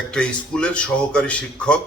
একটা স্কুলের সহকারী শিক্ষক,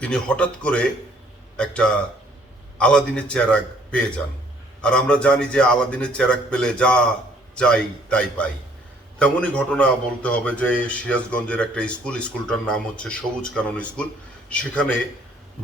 তিনি হঠাৎ করে একটা আলাদিনের চেরাগ পেয়ে যান। আর আমরা জানি যে আলাদিনের চেরাগ পেলে যা চাই তাই পাই। তেমনই ঘটনা বলতে হবে যে সিরাজগঞ্জের একটা স্কুল, স্কুলটার নাম হচ্ছে সবুজ কানন স্কুল। সেখানে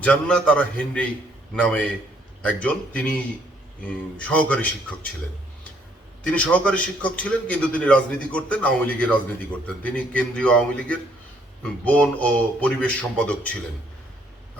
জান্না তারা হেনরি নামে একজন, তিনি সহকারী শিক্ষক ছিলেন। তিনি সহকারী শিক্ষক ছিলেন, কিন্তু তিনি রাজনীতি করতেন, আওয়ামী লীগের রাজনীতি করতেন। তিনি কেন্দ্রীয় আওয়ামী লীগের বন ও পরিবেশ সম্পাদক ছিলেন।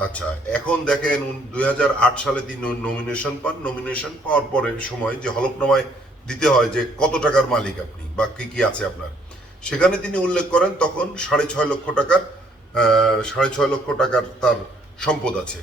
আচ্ছা এখন দেখেন দু হাজার আট সালে তিনি নমিনেশন পান। নমিনেশন পাওয়ার পরের সময় যে হলফনামায় দিতে হয় যে কত টাকার মালিক আপনি বা কি কি আছে আপনার, সেখানে তিনি উল্লেখ করেন তখন সাড়ে ছয় লক্ষ টাকার সাড়ে ছয় লক্ষ টাকার তার সম্পদ আছে।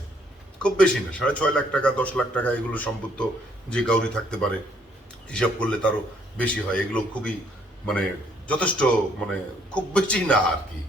খুব বেশি না, সাড়ে ছয় লাখ টাকা, দশ লাখ টাকা এগুলো সম্পদ তো যে কাউরি থাকতে পারে, হিসাব করলে তারও বেশি হয়। এগুলো খুবই মানে যথেষ্ট মানে খুব বেশি না আর কি।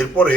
এরপরে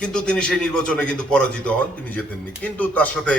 কিন্তু তিনি সেই নির্বাচনে কিন্তু পরাজিত হন, তিনি জেতেননি। কিন্তু তার সাথে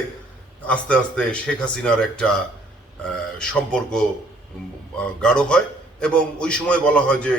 আস্তে আস্তে শেখ হাসিনার একটা সম্পর্ক গাঢ় হয় এবং ওই সময় বলা হয় যে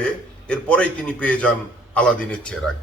এরপরেই তিনি পেয়ে যান আলাদিনের চেরাগ।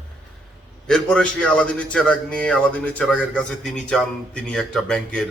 এরপরে সেই আলাদিনের চেরাগ নিয়ে, আলাদিনের চেরাগের কাছে তিনি চান, তিনি একটা ব্যাংকের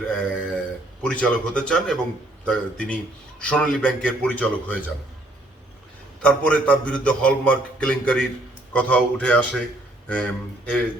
পরিচালক হতে চান এবং তিনি সোনালী ব্যাংকের পরিচালক হয়ে যান। তারপরে তার বিরুদ্ধে হলমার্ক কেলেঙ্কারির কথাও উঠে আসে।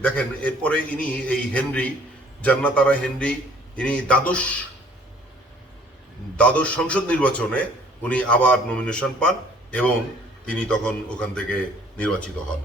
দেখেন, এরপরে ইনি এই হেনরি, জান্নাতারা হেনরি, ইনি দ্বাদশ দ্বাদশ সংসদ নির্বাচনে উনি আবার নমিনেশন পান এবং তিনি তখন ওখান থেকে নির্বাচিত হন।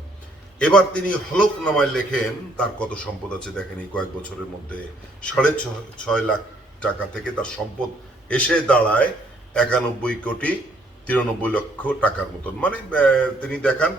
এবার তিনি হলফনামায় লেখেন, তার কত সম্পদ আছে দেখেন, এই কয়েক বছরের মধ্যে সাড়ে ছয় লাখ টাকা থেকে তার সম্পদ এসে দাঁড়ায় একানব্বই কোটি তিরানব্বই লক্ষ টাকার মতন। মানে তিনি দেখান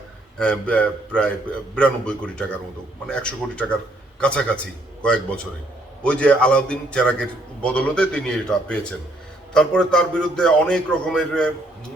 প্রায় বিরানব্বই কোটি টাকার মতো মানে একশো কোটি টাকার কাছাকাছি কয়েক বছরে। ওই যে আলাউদ্দিন চেরাগের বদলতে তিনি এটা পেয়েছেন। তারপরে তার বিরুদ্ধে অনেক রকমের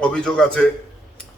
অভিযোগ আছে।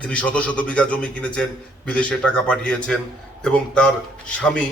তিনি শত শত বিঘা জমি কিনেছেন, বিদেশে টাকা পাঠিয়েছেন এবং তার স্বামী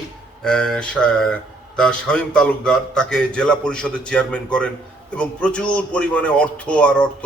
তার শামীম তালুকদার তাকে জেলা পরিষদের চেয়ারম্যান করেন এবং প্রচুর পরিমাণে অর্থ আর অর্থ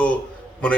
মানে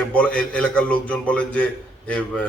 এলাকার লোকজন বলেন যে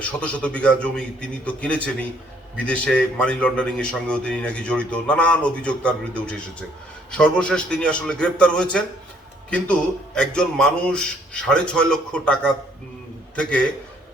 শত শত বিঘা জমি তিনি তো কিনেছেনই। বিদেশে মানি লন্ডারিং এর সঙ্গেও তিনি নাকি জড়িত। নানান অভিযোগ তার বিরুদ্ধে উঠে এসেছে। সর্বশেষ তিনি আসলে গ্রেপ্তার হয়েছেন। কিন্তু একজন মানুষ সাড়ে ছয় লক্ষ টাকা থেকে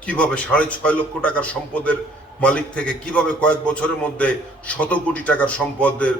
কীভাবে সাড়ে ছয় লক্ষ টাকার সম্পদের মালিক থেকে কীভাবে কয়েক বছরের মধ্যে শত কোটি টাকার সম্পদের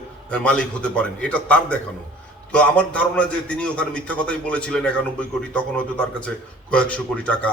মালিক হতে পারেন, এটা তার দেখানো। তো আমার ধারণা যে তিনি ওখানে মিথ্যা কথাই বলেছিলেন একানব্বই কোটি, তখন হয়তো তার কাছে কয়েকশো কোটি টাকা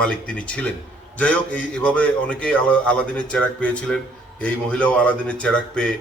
মালিক তিনি ছিলেন। যাই হোক, এই এভাবে অনেকেই আলা- আলাদিনের চেরাক পেয়েছিলেন। এই মহিলাও আলাদিনের চেরাক পেয়ে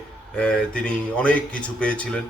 তিনি অনেক কিছু পেয়েছিলেন।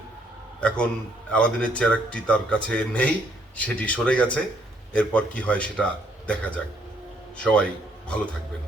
এখন আলাদিনের চেরাকটি তার কাছে নেই, সেটি সরে গেছে। এরপর কি হয় সেটা দেখা যাক। সবাই ভালো থাকবেন।